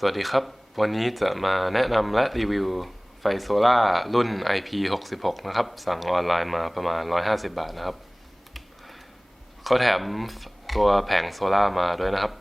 สวัสดีครับ วันนี้จะมาแนะนำและรีวิวไฟโซล่ารุ่น IP66 นะครับ สั่งออนไลน์มาประมาณ 150 บาทนะครับ เขาแถมตัวแผงโซล่ามาด้วยนะครับ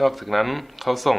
นอกจากนั้นเขาส่ง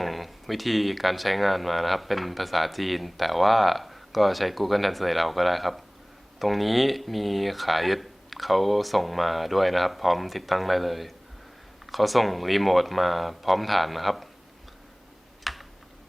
วิธีการใช้งานมานะครับ เป็นภาษาจีน แต่ว่าก็ใช้ Google Translate เอาก็ได้ครับ ตรงนี้มีขายึดเขาส่งมาด้วยนะครับ พร้อมติดตั้งได้เลย เขาส่งรีโมทมาพร้อมฐานนะครับ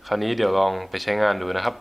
คราวนี้เดี๋ยวลองไปใช้งานดูนะครับ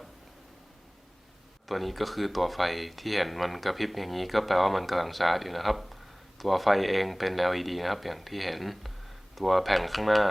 ตัวนี้ก็คือตัวไฟที่เห็นมันกระพริบอย่างนี้ก็แปลว่ามันกำลังชาร์จอยู่นะครับ ตัวไฟเองเป็น LED นะครับอย่างที่เห็น ตัวแผ่นข้างหน้า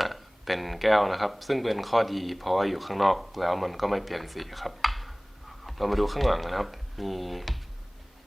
เป็นแก้วนะครับ ซึ่งเป็นข้อดีเพราะว่าอยู่ข้างนอกแล้วมันก็ไม่เปลี่ยนสีครับ เรามาดูข้างหลังนะครับ มี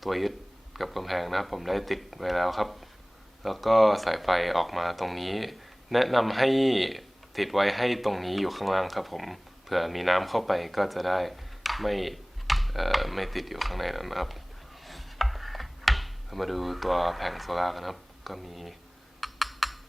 ตัวยึดกับกำแพงนะครับ ผมได้ติดไว้แล้วครับ แล้วก็สายไฟออกมาตรงนี้ แนะนำให้ติดไว้ให้ตรงนี้อยู่ข้างล่างครับผม เผื่อมีน้ำเข้าไปก็จะได้ไม่ไม่ติดอยู่ข้างในนั้นนะครับ เรามาดูตัวแผงโซลาร์กันครับ ก็มี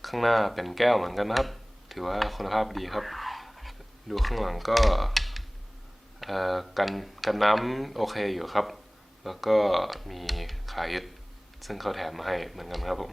ข้างหน้าเป็นแก้วเหมือนกันนะครับ ถือว่าคุณภาพดีครับ ดูข้างหลังก็กันกันน้ำโอเคอยู่ครับ แล้วก็มีขายึดซึ่งเขาแถมมาให้เหมือนกันครับผม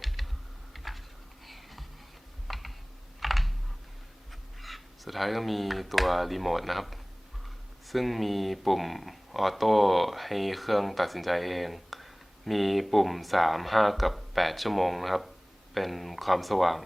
สุดท้ายก็มีตัวรีโมทนะครับ ซึ่งมีปุ่มออโต้ให้เครื่องตัดสินใจเอง มีปุ่ม 3 5 กับ 8 ชั่วโมงนะครับ เป็นความสว่าง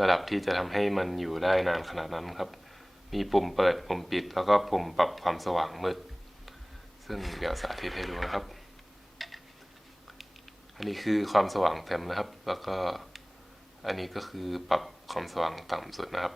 ระดับที่จะทำให้มันอยู่ได้นานขนาดนั้นครับ มีปุ่มเปิดปุ่มปิด แล้วก็ปุ่มปรับความสว่างมืด ซึ่งเดี๋ยวสาธิตให้ดูนะครับ อันนี้คือความสว่างเต็มนะครับ แล้วก็อันนี้ก็คือปรับความสว่างต่ำสุดนะครับ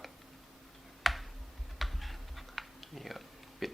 นี่ครับปิด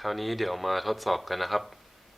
คราวนี้เดี๋ยวมาทดสอบกันนะครับ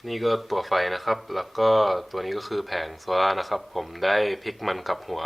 นี่ก็ตัวไฟนะครับ แล้วก็ตัวนี้ก็คือแผงโซล่านะครับ ผมได้พลิกมันกลับหัว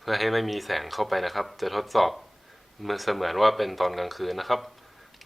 เพื่อให้ไม่มีแสงเข้าไปนะครับ จะทดสอบมือเสมือนว่าเป็นตอนกลางคืนนะครับ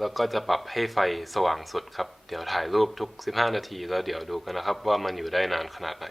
แล้วก็จะปรับให้ไฟสว่างสุดครับ เดี๋ยวถ่ายรูปทุก 15 นาที แล้วเดี๋ยวดูกันนะครับ ว่ามันอยู่ได้นานขนาดไหน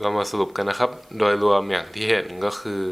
เรามาสรุปกันนะครับ โดยรวมอย่างที่เห็นก็คือ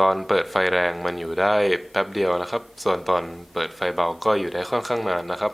ตอนเปิดไฟแรงมันอยู่ได้แป๊บเดียวนะครับ ส่วนตอนเปิดไฟเบาก็อยู่ได้ค่อนข้างนานนะครับ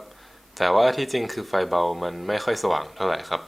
แต่ว่าที่จริงคือไฟเบามันไม่ค่อยสว่างเท่าไหร่ครับ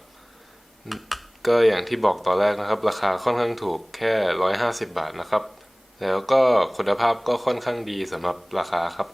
ก็อย่างที่บอกตอนแรกนะครับ ราคาค่อนข้างถูกแค่ 150 บาทนะครับ แล้วก็คุณภาพก็ค่อนข้างดีสำหรับราคาครับ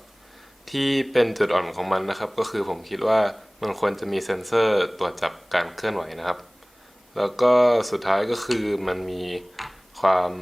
ที่เป็นจุดอ่อนของมันนะครับ ก็คือผมคิดว่ามันควรจะมีเซ็นเซอร์ตรวจจับการเคลื่อนไหวนะครับ แล้วก็สุดท้ายก็คือมันมีความ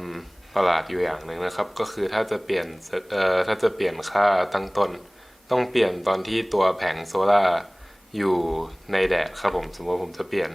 ประหลาดอยู่อย่างหนึ่งนะครับ ก็คือถ้าจะเปลี่ยนเอ่อถ้าจะเปลี่ยนค่าตั้งต้น ต้องเปลี่ยนตอนที่ตัวแผงโซล่าอยู่ในแดดครับผมสมมติว่าผมจะเปลี่ยน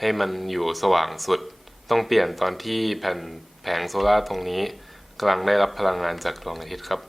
ให้มันอยู่สว่างสุด ต้องเปลี่ยนตอนที่แผ่นแผงโซล่าตรงนี้กำลังได้รับพลังงานจากดวงอาทิตย์ครับ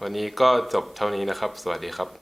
วันนี้ก็จบเท่านี้นะครับ สวัสดีครับ